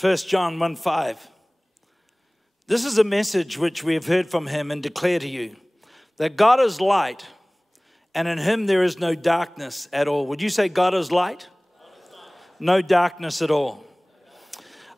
1 John 1 5. This is a message which we have heard from him and declare to you that God is light, and in him there is no darkness at all. Would you say God is light? No darkness at all.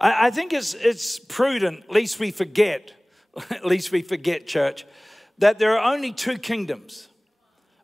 I, I think it's, it's prudent, least we forget, at least we forget, church, that there are only two kingdoms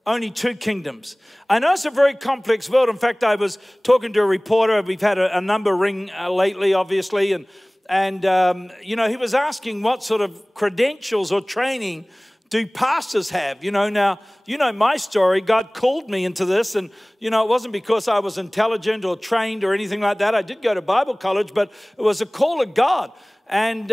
only two kingdoms. I know it's a very complex world. In fact, I was talking to a reporter. We've had a, a number ring uh, lately, obviously, and and um, you know he was asking what sort of credentials or training do pastors have? You know, now, you know my story. God called me into this, and, you know, it wasn't because I was intelligent or trained or anything like that. I did go to Bible college, but it was a call of God. And,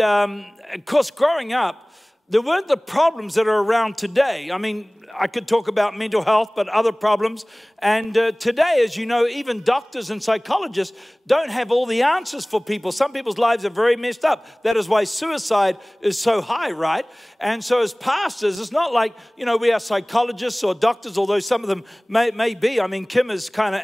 um, of course, growing up, there weren't the problems that are around today. I mean, I could talk about mental health, but other problems. And uh, today, as you know, even doctors and psychologists don't have all the answers for people. Some people's lives are very messed up. That is why suicide is so high, right? And so, as pastors, it's not like, you know, we are psychologists or doctors, although some of them may, may be. I mean, Kim is kind of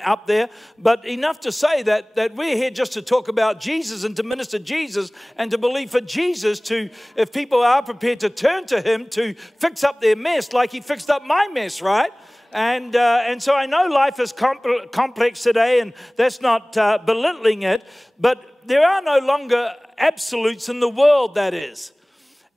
up there, but enough to say that, that we're here just to talk about Jesus and to minister Jesus and to believe for Jesus to, if people are prepared to turn to Him to fix up their mess like He fixed up my mess, right? And, uh, and so I know life is comp- complex today, and that's not uh, belittling it, but there are no longer absolutes in the world, that is.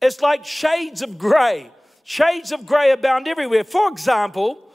It's like shades of gray. Shades of gray abound everywhere. For example,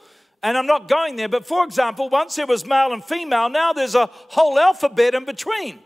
and I'm not going there, but for example, once there was male and female, now there's a whole alphabet in between.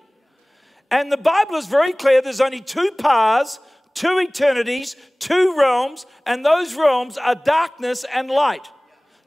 And the Bible is very clear there's only two paths, two eternities, two realms, and those realms are darkness and light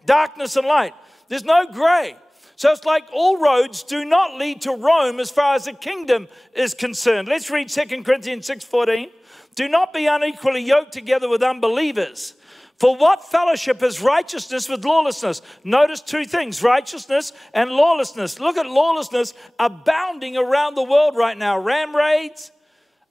darkness and light. There's no gray. So it's like all roads do not lead to Rome as far as the kingdom is concerned. Let's read 2 Corinthians 6:14. Do not be unequally yoked together with unbelievers. For what fellowship is righteousness with lawlessness? Notice two things righteousness and lawlessness. Look at lawlessness abounding around the world right now. Ram raids.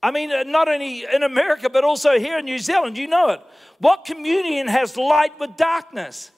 I mean, uh, not only in America, but also here in New Zealand. You know it. What communion has light with darkness?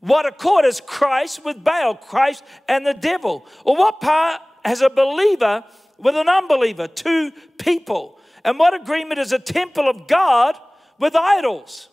What accord is Christ with Baal, Christ and the devil? Or what part has a believer with an unbeliever? Two people. And what agreement is a temple of God with idols?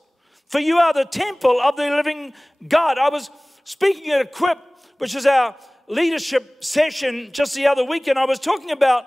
For you are the temple of the living God. I was speaking at Equip, which is our leadership session just the other weekend. I was talking about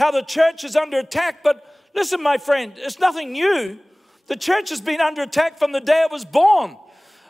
how the church is under attack. But listen, my friend, it's nothing new. The church has been under attack from the day it was born.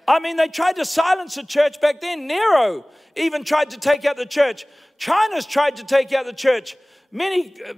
I mean, they tried to silence the church back then. Nero even tried to take out the church. China's tried to take out the church. Many uh,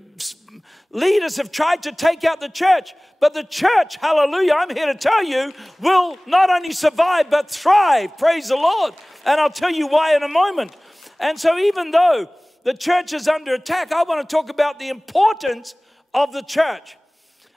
leaders have tried to take out the church, but the church, hallelujah, I'm here to tell you, will not only survive but thrive. Praise the Lord. And I'll tell you why in a moment. And so, even though the church is under attack, I want to talk about the importance of the church.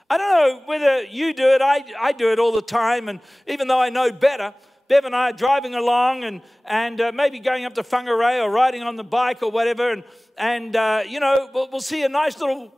I don't know whether you do it, I, I do it all the time, and even though I know better, Bev and I are driving along and, and uh, maybe going up to Whangarei or riding on the bike or whatever, and, and uh, you know, we'll, we'll, see a nice little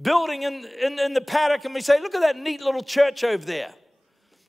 building in, in, in the paddock, and we say, Look at that neat little church over there.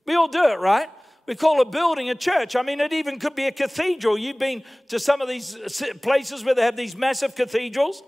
We all do it, right? We call a building a church. I mean, it even could be a cathedral. You've been to some of these uh, places where they have these massive cathedrals.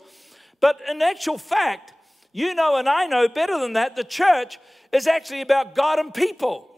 But in actual fact, you know, and I know better than that, the church is actually about God and people.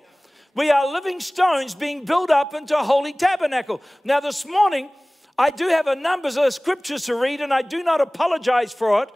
We are living stones being built up into a holy tabernacle. Now, this morning, I do have a numbers of scriptures to read, and I do not apologize for it.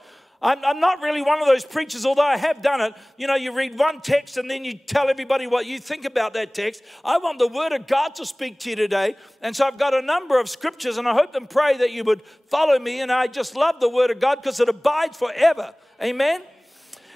I'm, I'm, not really one of those preachers, although I have done it. You know, you read one text and then you tell everybody what you think about that text. I want the Word of God to speak to you today. And so I've got a number of scriptures, and I hope and pray that you would follow me. And I just love the Word of God because it abides forever. Amen?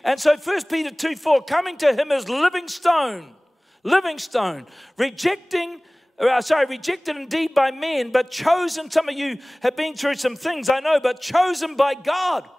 And so 1 Peter 2 4, coming to him as living stone, living stone, rejecting, uh, sorry, rejected indeed by men, but chosen. Some of you have been through some things, I know, but chosen by God.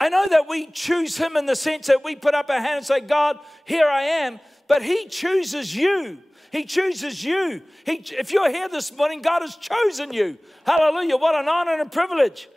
I know that we choose him in the sense that we put up our hand and say, God, here I am, but he chooses you. He chooses you. He, if you're here this morning, God has chosen you. Hallelujah. What an honor and a privilege.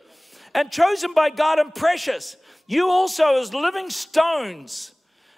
And chosen by God and precious. You also, as living stones,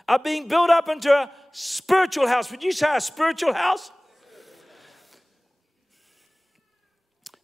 are being built up into a spiritual house. Would you say a spiritual house?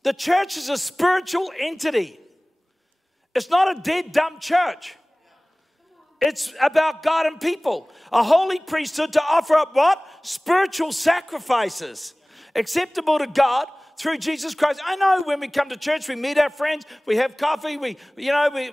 The church is a spiritual entity. It's not a dead, dumb church. It's about God and people. A holy priesthood to offer up what? Spiritual sacrifices acceptable to God through Jesus Christ. I know when we come to church, we meet our friends, we have coffee, we, you know, we,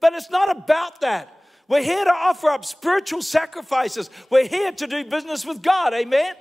but it's not about that. We're here to offer up spiritual sacrifices. We're here to do business with God. Amen.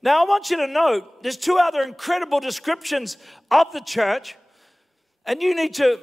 Now, I want you to note there's two other incredible descriptions of the church, and you need to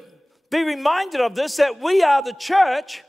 be reminded of this that we are the church,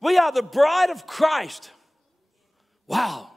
we are the bride of Christ. Wow.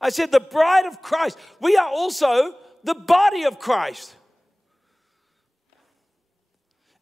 I said, the bride of Christ. We are also the body of Christ.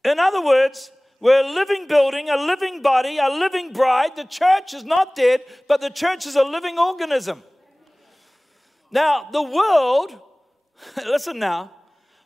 In other words, we're a living building, a living body, a living bride. The church is not dead, but the church is a living organism. Now, the world, listen now,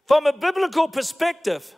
from a biblical perspective,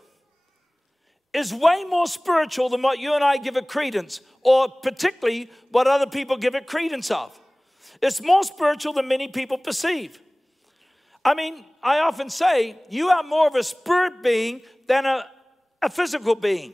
is way more spiritual than what you and I give it credence, or particularly what other people give it credence of. It's more spiritual than many people perceive. I mean, I often say, you are more of a spirit being than a, a physical being.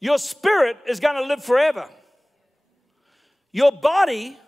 Your spirit is going to live forever. Your body,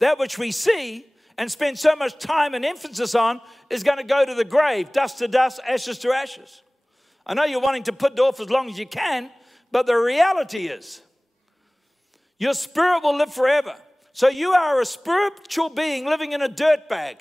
that which we see and spend so much time and emphasis on, is going to go to the grave, dust to dust, ashes to ashes. I know you're wanting to put it off as long as you can, but the reality is your spirit will live forever. So you are a spiritual being living in a dirt bag.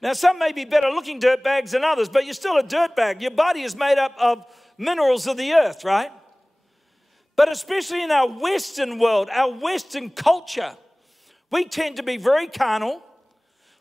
Now, some may be better looking dirt bags than others, but you're still a dirt bag. Your body is made up of minerals of the earth, right? But especially in our Western world, our Western culture, we tend to be very carnal.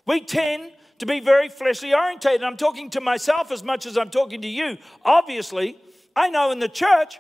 We tend to be very fleshly orientated. I'm talking to myself as much as I'm talking to you. Obviously, I know in the church,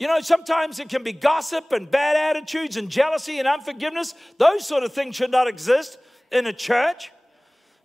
you know, sometimes it can be gossip and bad attitudes and jealousy and unforgiveness. Those sort of things should not exist in a church.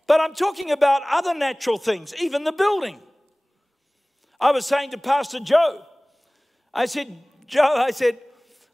But I'm talking about other natural things, even the building. I was saying to Pastor Joe, I said, Joe, I said,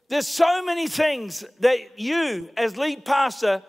there's so many things that you, as lead pastor,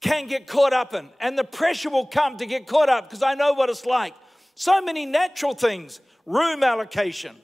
can get caught up in. And the pressure will come to get caught up because I know what it's like. So many natural things room allocation,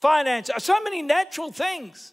finance, so many natural things.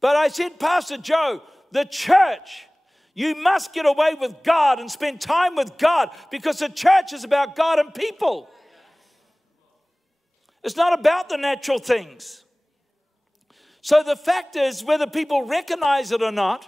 But I said, Pastor Joe, the church, you must get away with God and spend time with God because the church is about God and people. It's not about the natural things. So the fact is, whether people recognize it or not,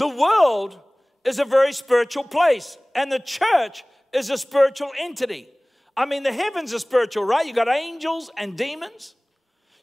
the world is a very spiritual place, and the church is a spiritual entity. I mean, the heavens are spiritual, right? You got angels and demons,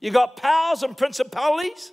you got powers and principalities.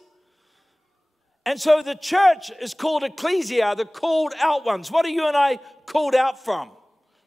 And so the church is called ecclesia, the called out ones. What are you and I called out from?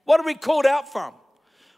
What are we called out from?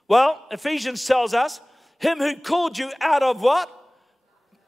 Well, Ephesians tells us, Him who called you out of what?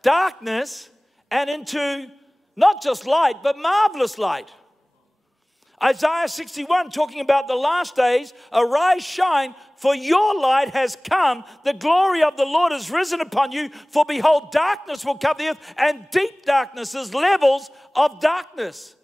Darkness and into not just light, but marvelous light. Isaiah 61 talking about the last days, arise, shine, for your light has come. The glory of the Lord has risen upon you. For behold, darkness will cover the earth, and deep darkness is levels of darkness.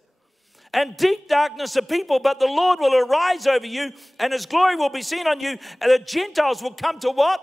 And deep darkness of people, but the Lord will arise over you, and his glory will be seen on you, and the Gentiles will come to what?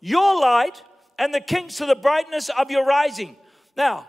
Your light, and the kings to the brightness of your rising. Now,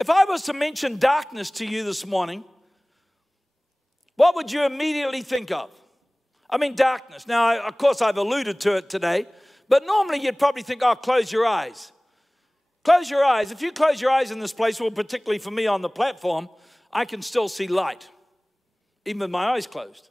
if I was to mention darkness to you this morning, what would you immediately think of? I mean, darkness. Now, of course, I've alluded to it today, but normally you'd probably think, oh, close your eyes. Close your eyes. If you close your eyes in this place, well, particularly for me on the platform, I can still see light, even with my eyes closed.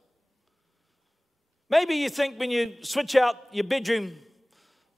Maybe you think when you switch out your bedroom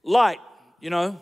light, you know,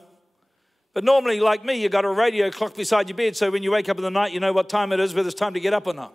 but normally, like me, you've got a radio clock beside your bed, so when you wake up in the night, you know what time it is, whether it's time to get up or not.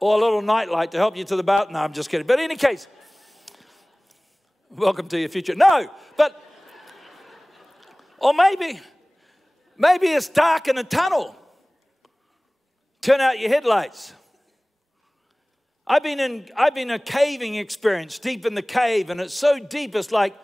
Or a little night light to help you to the boat. No, I'm just kidding. But in any case, welcome to your future. No, but, or maybe, maybe it's dark in a tunnel. Turn out your headlights. I've been in, I've been a caving experience deep in the cave, and it's so deep, it's like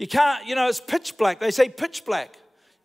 you can't, you know, it's pitch black. They say pitch black.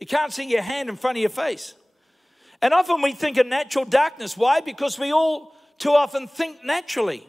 You can't see your hand in front of your face. And often we think of natural darkness. Why? Because we all too often think naturally.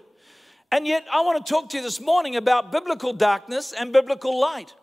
And yet, I want to talk to you this morning about biblical darkness and biblical light.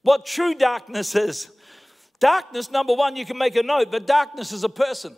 What true darkness is. Darkness, number one, you can make a note, but darkness is a person.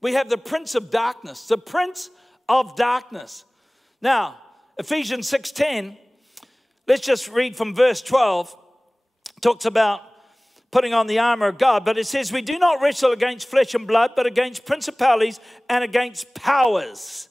We have the prince of darkness, the prince of darkness. Now, Ephesians 6:10, let's just read from verse 12. Talks about putting on the armor of God, but it says, We do not wrestle against flesh and blood, but against principalities and against powers.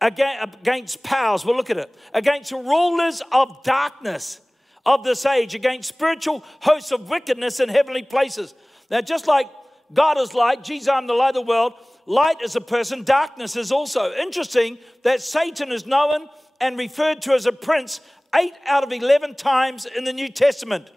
Against powers, we'll look at it. Against rulers of darkness of this age, against spiritual hosts of wickedness in heavenly places. Now, just like God is light, Jesus, I'm the light of the world, light is a person, darkness is also. Interesting that Satan is known and referred to as a prince eight out of 11 times in the New Testament.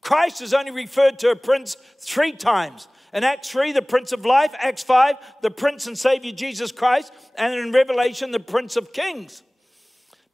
Christ is only referred to a prince three times. In Acts 3, the Prince of Life. Acts 5, the Prince and Savior Jesus Christ. And in Revelation, the Prince of Kings.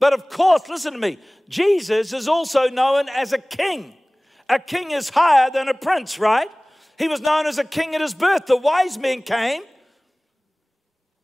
But of course, listen to me, Jesus is also known as a king. A king is higher than a prince, right? He was known as a king at his birth. The wise men came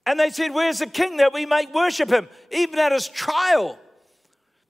and they said, Where's the king that we may worship him? Even at his trial,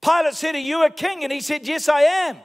Pilate said, Are you a king? And he said, Yes, I am.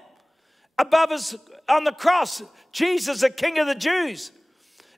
Above us on the cross, Jesus, the king of the Jews.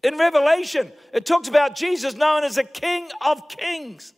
In Revelation, it talks about Jesus known as a king of kings.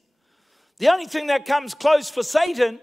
The only thing that comes close for Satan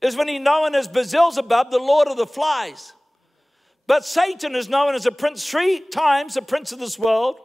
is when he's known as Beelzebub, the Lord of the flies. But Satan is known as a prince three times, the prince of this world,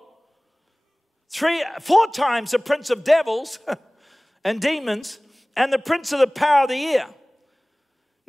three, four times the prince of devils and demons, and the prince of the power of the air.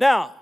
Now,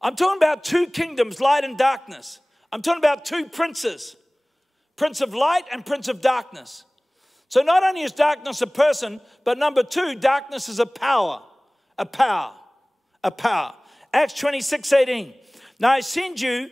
I'm talking about two kingdoms, light and darkness. I'm talking about two princes, prince of light and prince of darkness. So not only is darkness a person, but number two, darkness is a power, a power, a power. Acts 26, 18. Now I send you,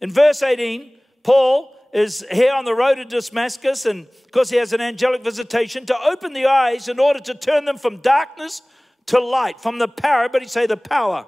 in verse 18, Paul is here on the road to Damascus, and because he has an angelic visitation, to open the eyes in order to turn them from darkness to light, from the power, but he say the power.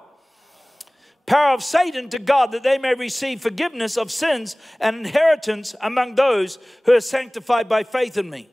Power of Satan to God, that they may receive forgiveness of sins and inheritance among those who are sanctified by faith in me.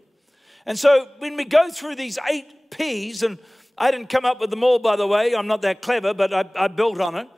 And so when we go through these eight P's, and I didn't come up with them all, by the way, I'm not that clever, but I, I built on it.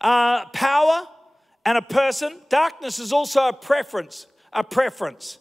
Uh, power and a person. Darkness is also a preference, a preference.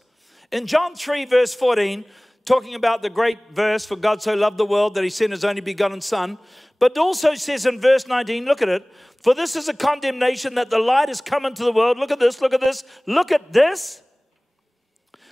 In John 3, verse 14, talking about the great verse, for God so loved the world that he sent his only begotten Son, but also says in verse 19, look at it, for this is a condemnation that the light has come into the world. Look at this, look at this, look at this.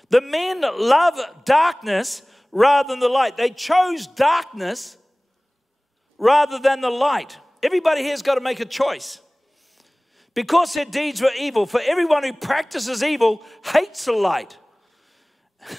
The men love darkness rather than the light. They chose darkness rather than the light. Everybody here's got to make a choice. Because their deeds were evil, for everyone who practices evil hates the light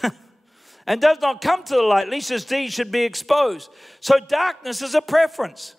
and does not come to the light, lest his deeds should be exposed. So, darkness is a preference.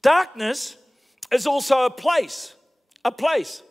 Darkness is also a place. A place.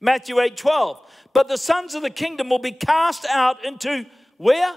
Matthew 8 12. But the sons of the kingdom will be cast out into where?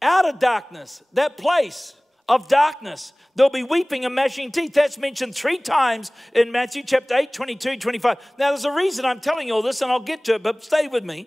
Out of darkness, that place of darkness. There'll be weeping and gnashing teeth. That's mentioned three times in Matthew chapter 8, 22, 25. Now, there's a reason I'm telling you all this, and I'll get to it, but stay with me.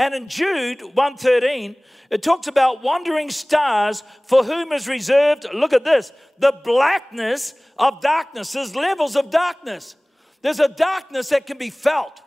And in Jude 113, it talks about wandering stars for whom is reserved, look at this, the blackness of darkness. There's levels of darkness. There's a darkness that can be felt.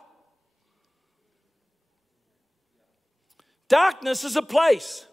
Darkness is a place.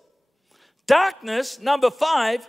Darkness, number five,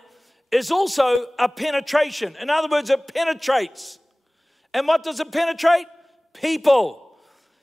is also a penetration. In other words, it penetrates. And what does it penetrate? People.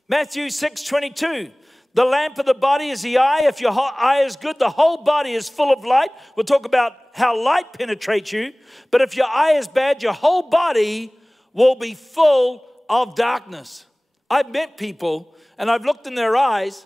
Matthew 6 22. The lamp of the body is the eye. If your eye is good, the whole body is full of light. We'll talk about how light penetrates you. But if your eye is bad, your whole body will be full of darkness. I've met people and I've looked in their eyes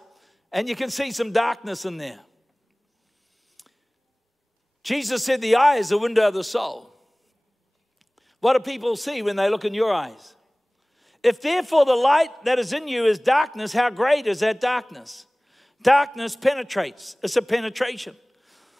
and you can see some darkness in there. Jesus said, The eye is the window of the soul. What do people see when they look in your eyes? If therefore the light that is in you is darkness, how great is that darkness? Darkness penetrates, it's a penetration.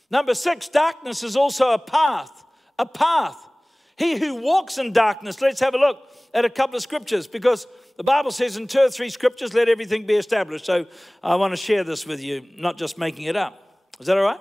Number six, darkness is also a path. A path. He who walks in darkness, let's have a look at a couple of scriptures because the Bible says in two or three scriptures, let everything be established. So I want to share this with you, not just making it up. Is that all right?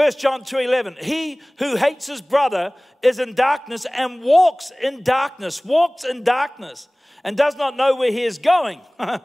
1 John 2:11 He who hates his brother is in darkness and walks in darkness, walks in darkness and does not know where he is going.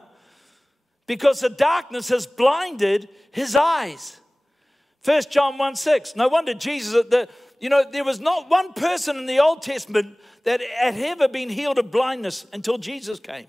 because the darkness has blinded his eyes. 1 John 1 6. No wonder Jesus, the, you know, there was not one person in the Old Testament that had ever been healed of blindness until Jesus came.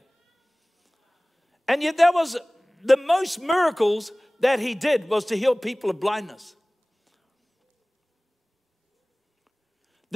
And yet, that was the most miracles that he did was to heal people of blindness.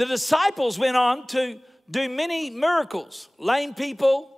The disciples went on to do many miracles, lame people,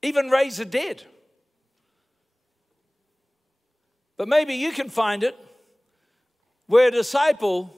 even raise the dead. But maybe you can find it where a disciple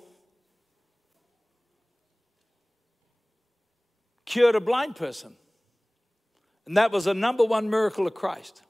cured a blind person. And that was the number one miracle of Christ.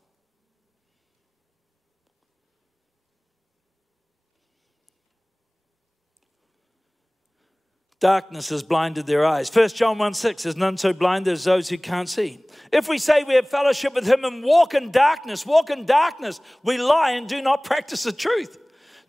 Darkness has blinded their eyes. 1 John 1 6 is none so blind as those who can't see. If we say we have fellowship with him and walk in darkness, walk in darkness, we lie and do not practice the truth.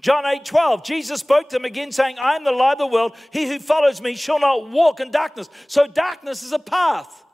John 8 12, Jesus spoke to them again, saying, I am the light of the world. He who follows me shall not walk in darkness. So darkness is a path.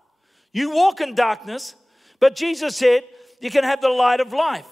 You walk in darkness, but Jesus said you can have the light of life.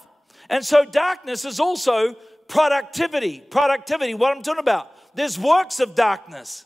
And so darkness is also productivity. Productivity, what I'm talking about. There's works of darkness.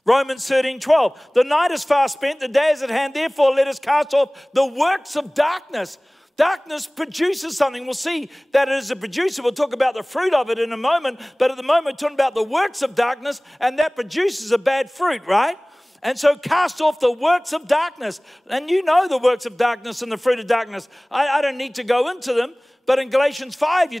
Romans 13, 12. The night is fast spent, the day is at hand. Therefore, let us cast off the works of darkness. Darkness produces something. We'll see that it is a producer. We'll talk about the fruit of it in a moment. But at the moment, we're talking about the works of darkness, and that produces a bad fruit, right? And so cast off the works of darkness. And you know the works of darkness and the fruit of darkness. I, I don't need to go into them. But in Galatians 5, you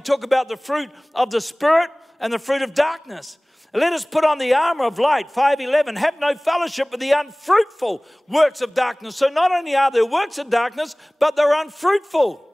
talk about the fruit of the Spirit and the fruit of darkness. Let us put on the armor of light, 511. Have no fellowship with the unfruitful works of darkness. So not only are there works of darkness, but they're unfruitful.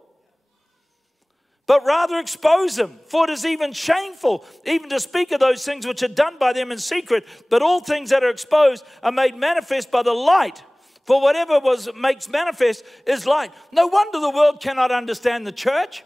But rather expose them, for it is even shameful even to speak of those things which are done by them in secret. But all things that are exposed are made manifest by the light. For whatever was makes manifest is light. No wonder the world cannot understand the church.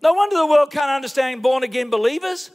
No wonder the world can't understand born again believers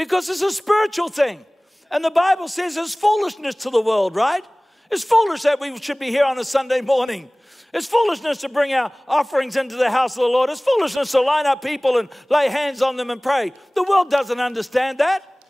because it's a spiritual thing. And the Bible says it's foolishness to the world, right? It's foolish that we should be here on a Sunday morning. It's foolishness to bring our offerings into the house of the Lord. It's foolishness to line up people and lay hands on them and pray. The world doesn't understand that.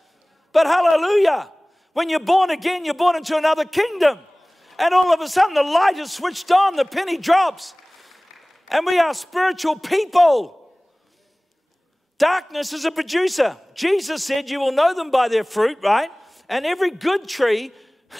But hallelujah, when you're born again, you're born into another kingdom. And all of a sudden, the light is switched on, the penny drops. And we are spiritual people. Darkness is a producer. Jesus said, You will know them by their fruit, right? And every good tree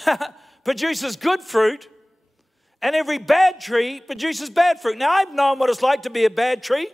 produces good fruit, and every bad tree produces bad fruit. Now, I've known what it's like to be a bad tree.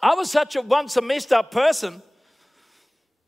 I was such a once a messed up person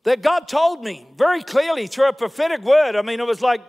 that God told me very clearly through a prophetic word. I mean, it was like,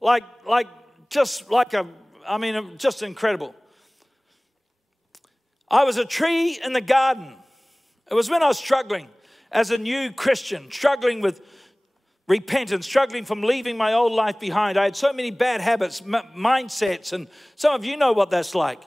like, like, just like a, I mean, just incredible. I was a tree in the garden. It was when I was struggling as a new Christian, struggling with repentance, struggling from leaving my old life behind. I had so many bad habits, mindsets, and some of you know what that's like.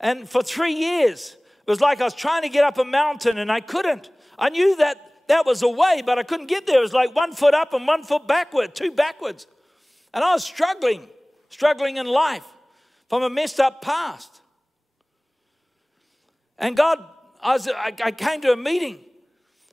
And for three years, it was like I was trying to get up a mountain and I couldn't. I knew that that was a way, but I couldn't get there. It was like one foot up and one foot backward, two backwards. And I was struggling, struggling in life from a messed up past. And God, I, was, I, I came to a meeting,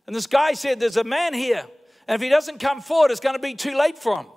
and this guy said, There's a man here, and if he doesn't come forward, it's going to be too late for him.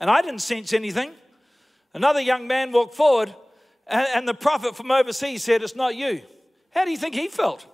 And I didn't sense anything. Another young man walked forward, and, and the prophet from overseas said, It's not you. How do you think he felt?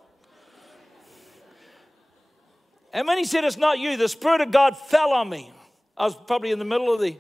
And when he said, It's not you, the Spirit of God fell on me. I was probably in the middle of the,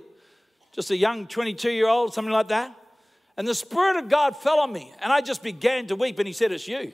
just a young 22 year old, something like that. And the Spirit of God fell on me, and I just began to weep. And He said, It's you.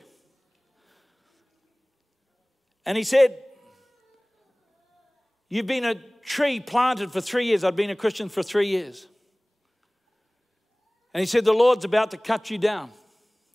And He said, You've been a tree planted for three years. I've been a Christian for three years. And He said, The Lord's about to cut you down.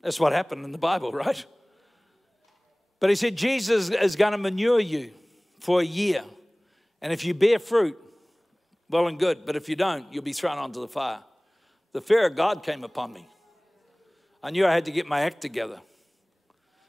That's what happened in the Bible, right? But He said, Jesus is going to manure you for a year. And if you bear fruit, well and good. But if you don't, you'll be thrown onto the fire the fear of God came upon me. I knew I had to get my act together.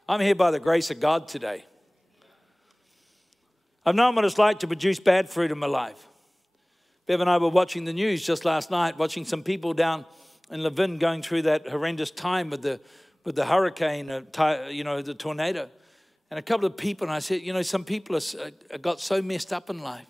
I'm here by the grace of God today. I've known what it's like to produce bad fruit in my life. Bev and I were watching the news just last night, watching some people down in Levin going through that horrendous time with the, with the hurricane, uh, you know, the tornado. And a couple of people, and I said, you know, some people have uh, got so messed up in life.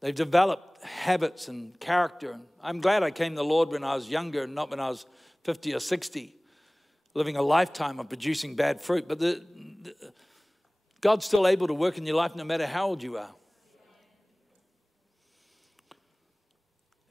They've developed habits and character. I'm glad I came to the Lord when I was younger and not when I was 50 or 60, living a lifetime of producing bad fruit. But the, the, God's still able to work in your life no matter how old you are.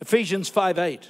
Ephesians 5 8.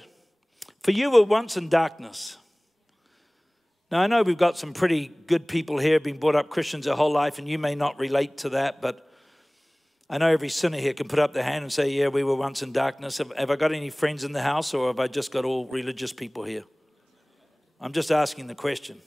For you were once in darkness. Now, I know we've got some pretty good people here, been brought up Christians their whole life, and you may not relate to that, but I know every sinner here can put up their hand and say, Yeah, we were once in darkness. Have, have I got any friends in the house, or have I just got all religious people here? I'm just asking the question.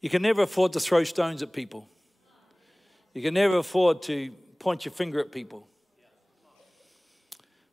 You can never afford to throw stones at people, you can never afford to point your finger at people.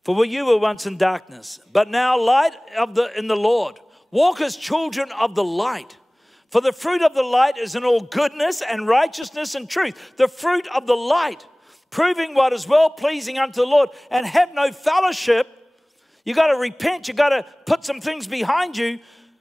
For you were once in darkness, but now light of the, in the Lord. Walk as children of the light. For the fruit of the light is in all goodness and righteousness and truth. The fruit of the light, proving what is well pleasing unto the Lord, and have no fellowship. You got to repent. You got to put some things behind you.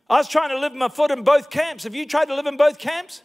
I was trying to live my foot in both camps. Have you tried to live in both camps?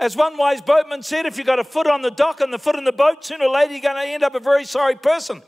As one wise boatman said, if you got a foot on the dock and the foot in the boat, sooner or later you're going to end up a very sorry person.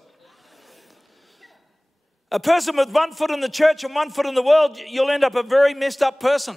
A person with one foot in the church and one foot in the world, you'll end up a very messed up person.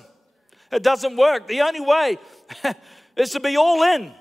It doesn't work. The only way is to be all in.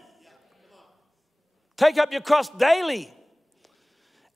Take up your cross daily.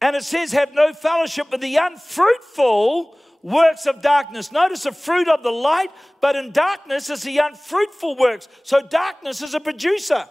And it says, have no fellowship with the unfruitful works of darkness. Notice the fruit of the light, but in darkness is the unfruitful works. So darkness is a producer.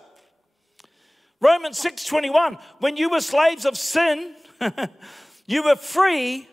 Romans 6:21, when you were slaves of sin, you were free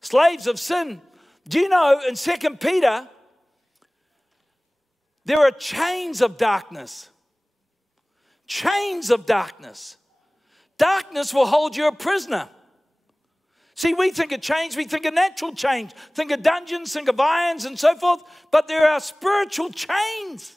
slaves of sin. Do you know in Second Peter, there are chains of darkness. Chains of darkness. Darkness will hold you a prisoner. See, we think of chains, we think of natural chains, think of dungeons, think of irons and so forth, but there are spiritual chains.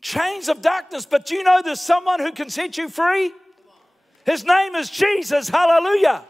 Chains of darkness. But do you know there's someone who can set you free? His name is Jesus. Hallelujah.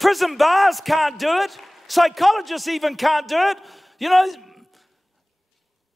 Prison bars can't do it. Psychologists even can't do it. You know,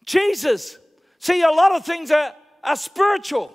Jesus. See, a lot of things are, are spiritual.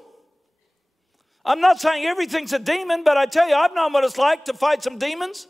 I'm not saying everything's a demon, but I tell you, I've known what it's like to fight some demons.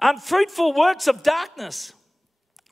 Unfruitful works of darkness.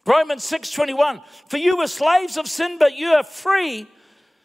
Romans 6:21. For you were slaves of sin, but you are free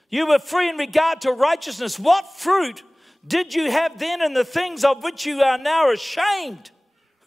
you were free in regard to righteousness. What fruit did you have then in the things of which you are now ashamed?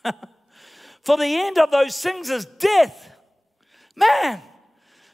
For the end of those things is death. Man.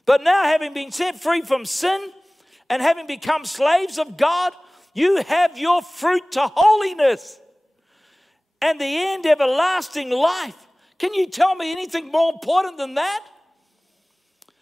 But now, having been set free from sin and having become slaves of God, you have your fruit to holiness and the end everlasting life. Can you tell me anything more important than that?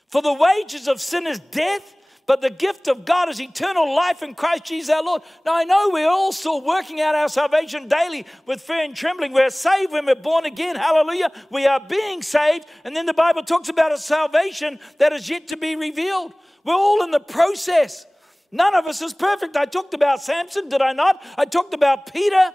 For the wages of sin is death, but the gift of God is eternal life in Christ Jesus our Lord. Now, I know we're all still working out our salvation daily with fear and trembling. We're saved when we're born again. Hallelujah. We are being saved. And then the Bible talks about a salvation that is yet to be revealed. We're all in the process. None of us is perfect. I talked about Samson, did I not? I talked about Peter,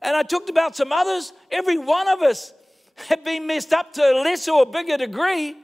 and I talked about some others. Every one of us have been messed up to a lesser or bigger degree.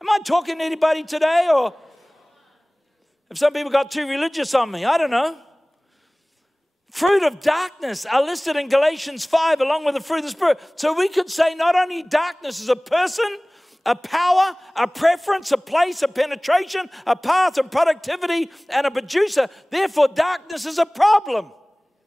Am I talking to anybody today? Or if some people got too religious on me, I don't know. Fruit of darkness are listed in Galatians 5 along with the fruit of the Spirit. So we could say not only darkness is a person, a power, a preference, a place, a penetration, a path, a productivity, and a producer. Therefore, darkness is a problem.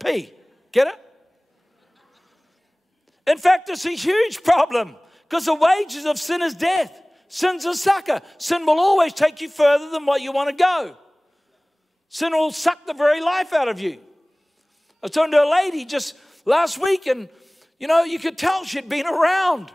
P. Get it? In fact, it's a huge problem because the wages of sin is death. Sin's a sucker. Sin will always take you further than what you want to go. Sin will suck the very life out of you. I was talking to a lady just last week, and you know, you could tell she'd been around.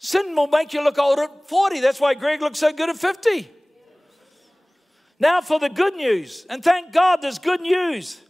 Sin will make you look old at 40. That's why Greg looks so good at 50. Now, for the good news, and thank God there's good news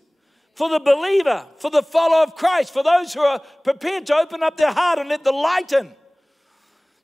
for the believer, for the follower of Christ, for those who are prepared to open up their heart and let the light in.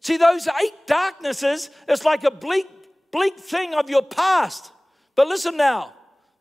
See, those eight darknesses, it's like a bleak, bleak thing of your past. But listen now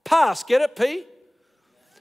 past, get it, P?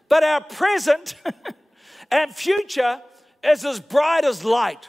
But our present and future is as bright as light.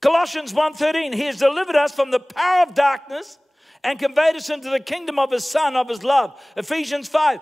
Colossians 1:13 he has delivered us from the power of darkness and conveyed us into the kingdom of his son of his love. Ephesians 5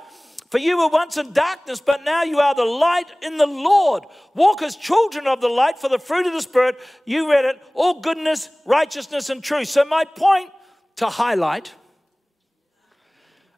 for you were once in darkness, but now you are the light in the Lord. Walk as children of the light, for the fruit of the Spirit, you read it, all goodness, righteousness, and truth. So, my point to highlight,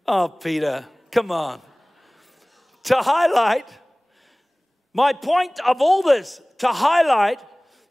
oh, Peter, come on. To highlight, my point of all this, to highlight,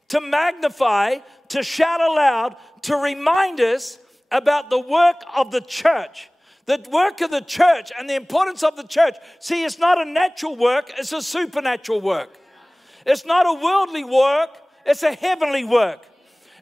to magnify, to shout aloud, to remind us about the work of the church the work of the church and the importance of the church. See, it's not a natural work, it's a supernatural work. It's not a worldly work, it's a heavenly work.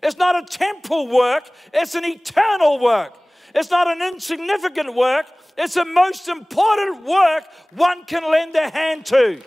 It's not a temporal work, it's an eternal work. It's not an insignificant work, it's the most important work one can lend a hand to.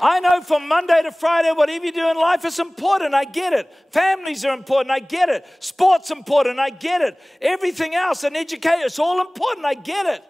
I know from Monday to Friday, whatever you do in life is important. I get it. Families are important. I get it. Sports important. I get it. Everything else, and education, it's all important. I get it.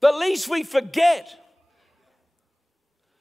But least we forget.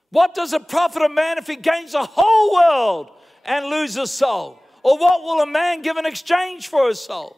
What does it profit a man if he gains the whole world and loses soul? Or what will a man give in exchange for his soul?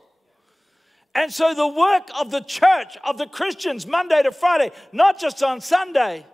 And so, the work of the church, of the Christians, Monday to Friday, not just on Sunday,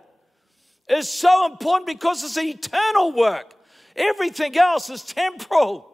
is so important because it's eternal work. Everything else is temporal.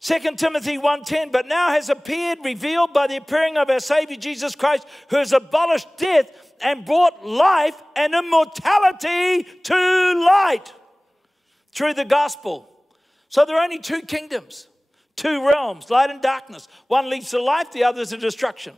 2 Timothy 1:10 but now has appeared revealed by the appearing of our savior Jesus Christ who has abolished death and brought life and immortality to light through the gospel. So there are only two kingdoms, two realms, light and darkness. One leads to life, the other is to destruction.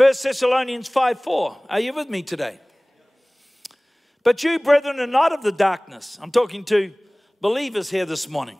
1 Thessalonians 5 4. Are you with me today? But you, brethren, are not of the darkness. I'm talking to believers here this morning.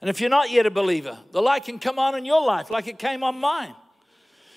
And if you're not yet a believer, the light can come on in your life like it came on mine.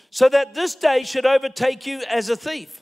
So that this day should overtake you as a thief.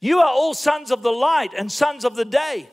You are all sons of the light and sons of the day,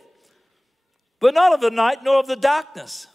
but not of the night nor of the darkness.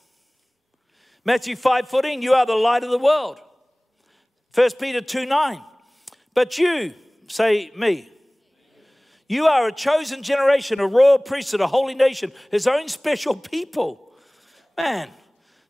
Matthew 5 14, you are the light of the world. 1 Peter 2 9. But you, say me, you are a chosen generation, a royal priesthood, a holy nation, his own special people. Man,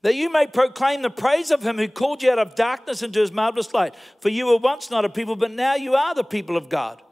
that you may proclaim the praise of him who called you out of darkness into his marvelous light. For you were once not a people, but now you are the people of God,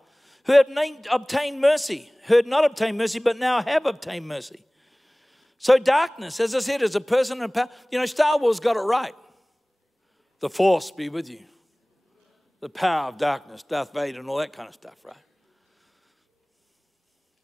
who have obtained mercy, who had not obtained mercy, but now have obtained mercy. So, darkness, as I said, is a person in power. You know, Star Wars got it right. The force be with you the power of darkness, Darth Vader, and all that kind of stuff, right?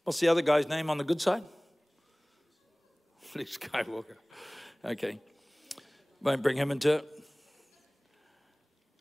What's the other guy's name on the good side? Luke Skywalker. Okay. Won't bring him into it.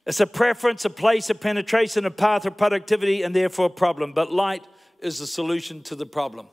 It's a preference, a place, a penetration, a path of productivity, and therefore a problem. But light is the solution to the problem.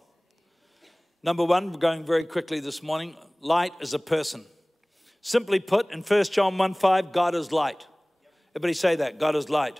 Number one, we're going very quickly this morning. Light is a person. Simply put, in 1 John 1 5, God is light. Everybody say that. God is light.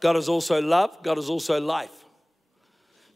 God is also love. God is also life.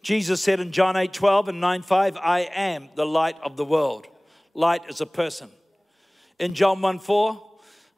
Jesus said in John 8 12 and 9 5, I am the light of the world. Light is a person. In John 1 4,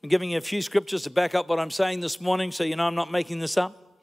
I'm giving you a few scriptures to back up what I'm saying this morning so you know I'm not making this up.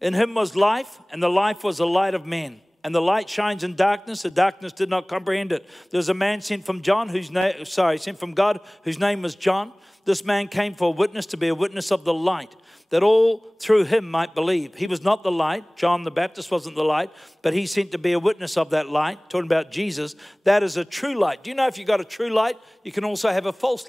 In him was life, and the life was the light of men. And the light shines in darkness, the darkness did not comprehend it. There's a man sent from John whose name, sorry, sent from God, whose name was John. This man came for a witness to be a witness of the light, that all through him might believe. He was not the light. John the Baptist wasn't the light, but he sent to be a witness of that light, talking about Jesus. That is a true light. Do you know if you've got a true light, you can also have a false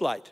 light?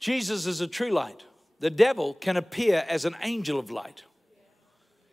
Jesus is a true light. The devil can appear as an angel of light,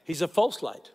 he's a false light.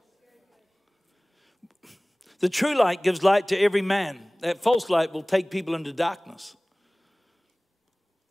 The true light gives light to every man. That false light will take people into darkness.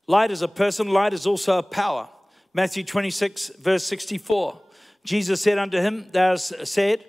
Light is a person, light is also a power. Matthew 26, verse 64. Jesus said unto him, Thou said,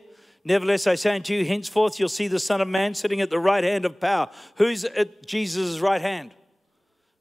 Nevertheless, I say unto you, henceforth you'll see the Son of Man sitting at the right hand of power. Who's at Jesus' right hand?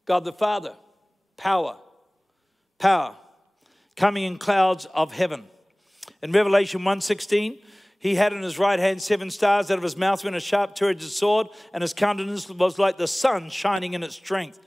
God the Father. Power. power, coming in clouds of heaven. In Revelation 1:16, he had in his right hand seven stars, out of his mouth went a sharp two-edged sword, and his countenance was like the sun shining in its strength.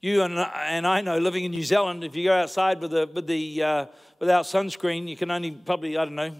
You and, and I know, living in New Zealand, if you go outside with the, with the, uh, without sunscreen, you can only probably, I don't know,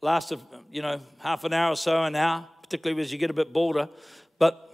last, a, you know, half an hour or so, an hour, particularly as you get a bit bolder. But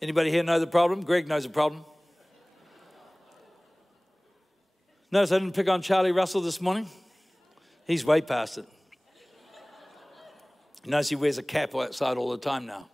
anybody here know the problem? Greg knows the problem. Notice I didn't pick on Charlie Russell this morning. He's way past it. Knows he wears a cap outside all the time now.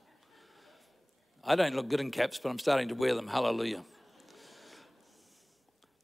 I don't look good in caps, but I'm starting to wear them. Hallelujah.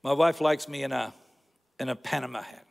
My wife likes me in a, in a Panama hat.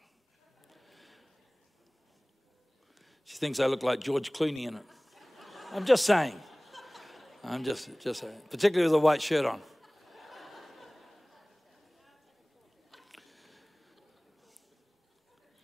She thinks I look like George Clooney in it. I'm just saying. I'm just, just saying. Particularly with a white shirt on.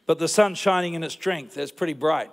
But the sun shining in its strength, that's pretty bright.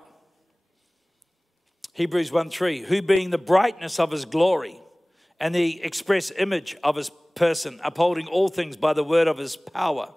Hebrews 1 3, who being the brightness of his glory and the express image of his person, upholding all things by the word of his power.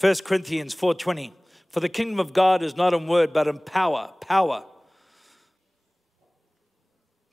1 Corinthians 4:20, for the kingdom of God is not in word, but in power. Power.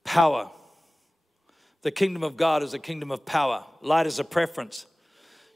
Power. The kingdom of God is a kingdom of power. Light is a preference.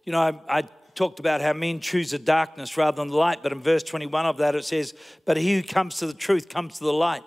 You know, I, I talked about how men choose the darkness rather than the light, but in verse 21 of that it says, But he who comes to the truth comes to the light.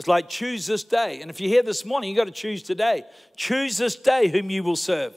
It's like choose this day. And if you're here this morning, you've got to choose today. Choose this day whom you will serve.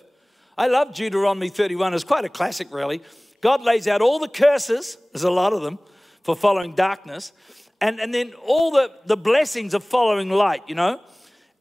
I love Deuteronomy 31. It's quite a classic, really. God lays out all the curses, there's a lot of them, for following darkness, and, and then all the, the blessings of following light, you know?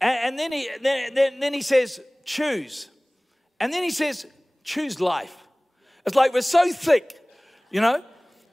And, and then, he, then, then, then he says, choose. And then he says, choose life. It's like we're so thick, you know?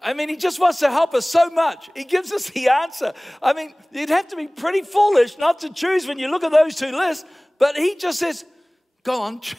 I mean, he just wants to help us so much. He gives us the answer. I mean, you'd have to be pretty foolish not to choose when you look at those two lists, but he just says, go on.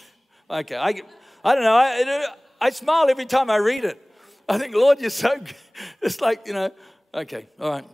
Okay, I, I don't know. I, I smile every time I read it. I think, Lord, you're so good. It's like, you know, okay, all right.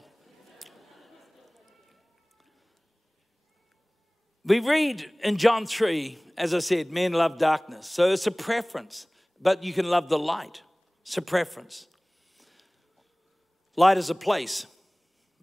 We read in John 3, as I said, men love darkness. So it's a preference, but you can love the light. It's a preference. Light is a place.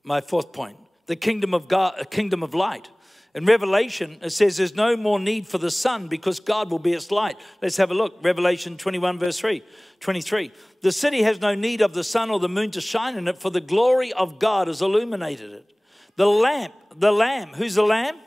My fourth point. The kingdom of God, a kingdom of light. In Revelation, it says there's no more need for the sun because God will be its light. Let's have a look. Revelation 21, verse 3, 23. The city has no need of the sun or the moon to shine in it, for the glory of God has illuminated it. The lamp, the lamb, who's the lamb?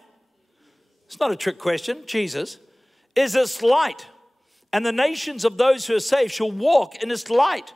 It's not a trick question. Jesus is its light, and the nations of those who are saved shall walk in its light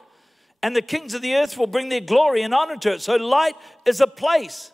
and the kings of the earth will bring their glory and honor to it. So, light is a place.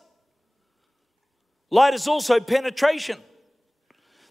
Light is also penetration.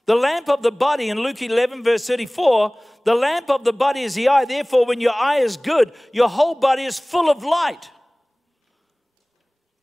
The lamp of the body in Luke 11, verse 34, the lamp of the body is the eye. Therefore, when your eye is good, your whole body is full of light,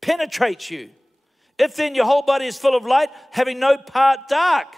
penetrates you. If then your whole body is full of light, having no part dark,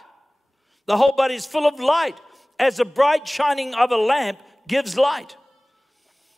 the whole body is full of light, as the bright shining of a lamp gives light.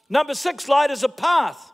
Number six, light is a path.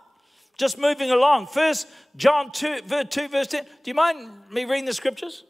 Just moving along. First John 2, 2, verse 10. Do you mind me reading the scriptures?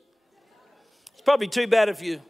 It's probably too bad if you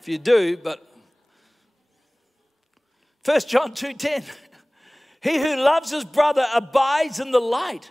if you do, but First John 2:10. He who loves his brother abides in the light.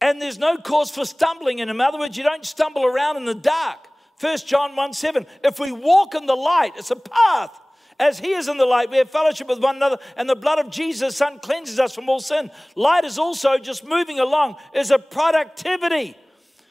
And there's no cause for stumbling in him. In other words, you don't stumble around in the dark. First John 1 7. If we walk in the light, it's a path. As he is in the light, we have fellowship with one another, and the blood of Jesus, Son, cleanses us from all sin. Light is also just moving along, is a productivity.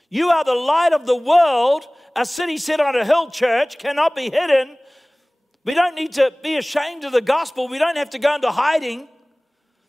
You are the light of the world. A city set on a hill, church, cannot be hidden. We don't need to be ashamed of the gospel. We don't have to go into hiding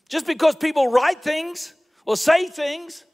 just because people write things or say things.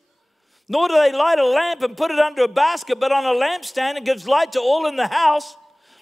Nor do they light a lamp and put it under a basket, but on a lampstand it gives light to all in the house.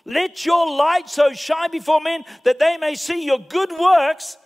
Let your light so shine before men that they may see your good works.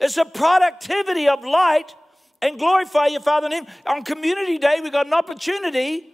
It's a productivity of light and glorify your Father in Him. On Community Day, we've got an opportunity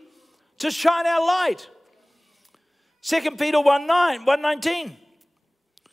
to shine our light. 2 Peter 1 9, 119. I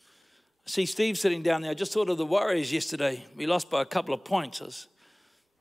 see Steve sitting down there. I just thought of the Warriors yesterday. We lost by a couple of points. Was,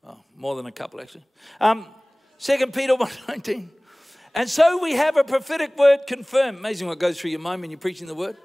oh, more than a couple, actually. Um, 2 Peter 1 19. And so we have a prophetic word confirmed. Amazing what goes through your mind when you're preaching the word.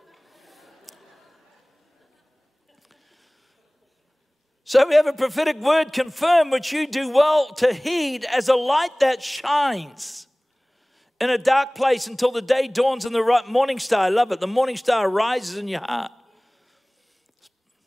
So we have a prophetic word confirmed, which you do well to heed as a light that shines in a dark place until the day dawns and the morning star. I love it. The morning star rises in your heart.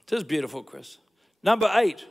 It is beautiful, Chris. Number eight,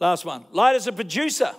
last one. Light is a producer.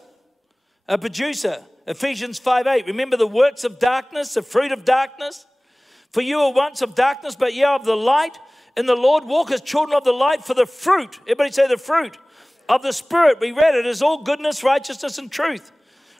A producer. Ephesians 5 8. Remember the works of darkness, the fruit of darkness? For you were once of darkness, but ye are of the light. In the Lord walk as children of the light for the fruit. Everybody say the fruit of the Spirit. We read it is all goodness, righteousness, and truth.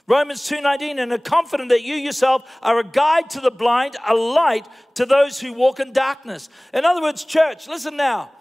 Romans 2:19 and are confident that you yourself are a guide to the blind, a light to those who walk in darkness. In other words, church, listen now.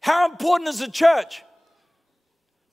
How important is the church?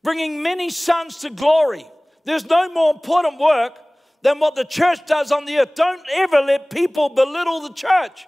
Bringing many sons to glory. There's no more important work than what the church does on the earth. Don't ever let people belittle the church.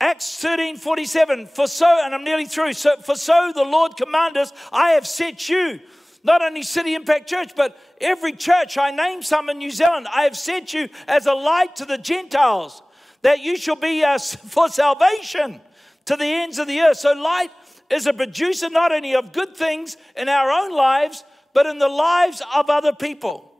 Acts 13 47, for so, and I'm nearly through, so, for so the Lord commanded us, I have set you, not only City Impact Church, but every church, I name some in New Zealand, I have set you as a light to the Gentiles, that you shall be uh, for salvation to the ends of the earth. So, light is a producer not only of good things in our own lives, but in the lives of other people.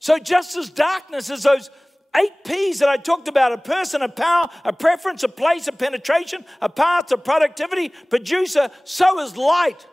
So, just as darkness is those eight P's that I talked about a person, a power, a preference, a place, a penetration, a path, a productivity, producer, so is light.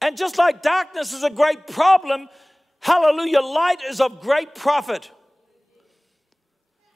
And just like darkness is a great problem, hallelujah, light is of great profit.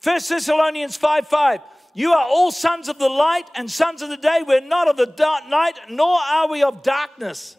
1 Thessalonians 5 5. You are all sons of the light and sons of the day. We're not of the dark night, nor are we of darkness.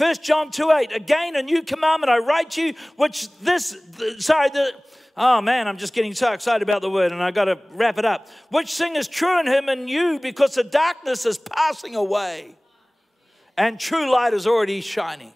1 John 2 8, again, a new commandment I write you, which this, sorry, the, oh man, I'm just getting so excited about the word and I got to wrap it up. Which thing is true in him and you because the darkness is passing away and true light is already shining.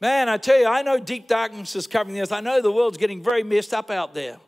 Man, I tell you, I know deep darkness is covering the earth. I know the world's getting very messed up out there.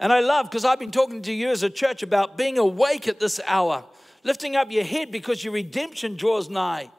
And I love because I've been talking to you as a church about being awake at this hour, lifting up your head because your redemption draws nigh,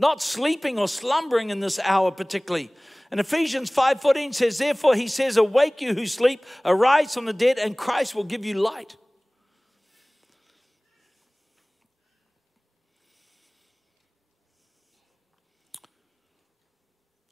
not sleeping or slumbering in this hour particularly. And Ephesians 5:14 says, Therefore he says, Awake you who sleep, arise from the dead, and Christ will give you light.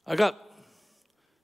I got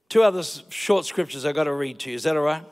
two other short scriptures I got to read to you. Is that all right?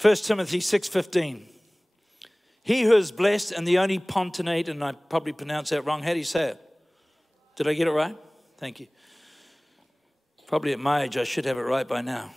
1 Timothy 6:15. He who is blessed and the only pontinate, and I probably pronounced that wrong. How do you say it? Did I get it right? Thank you. Probably at my age, I should have it right by now.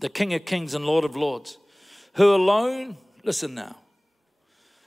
The King of Kings and Lord of Lords, who alone, listen now,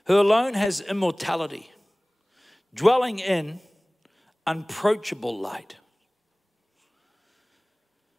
who alone has immortality, dwelling in unapproachable light,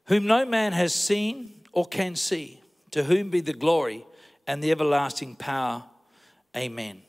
whom no man has seen or can see, to whom be the glory and the everlasting power. Amen.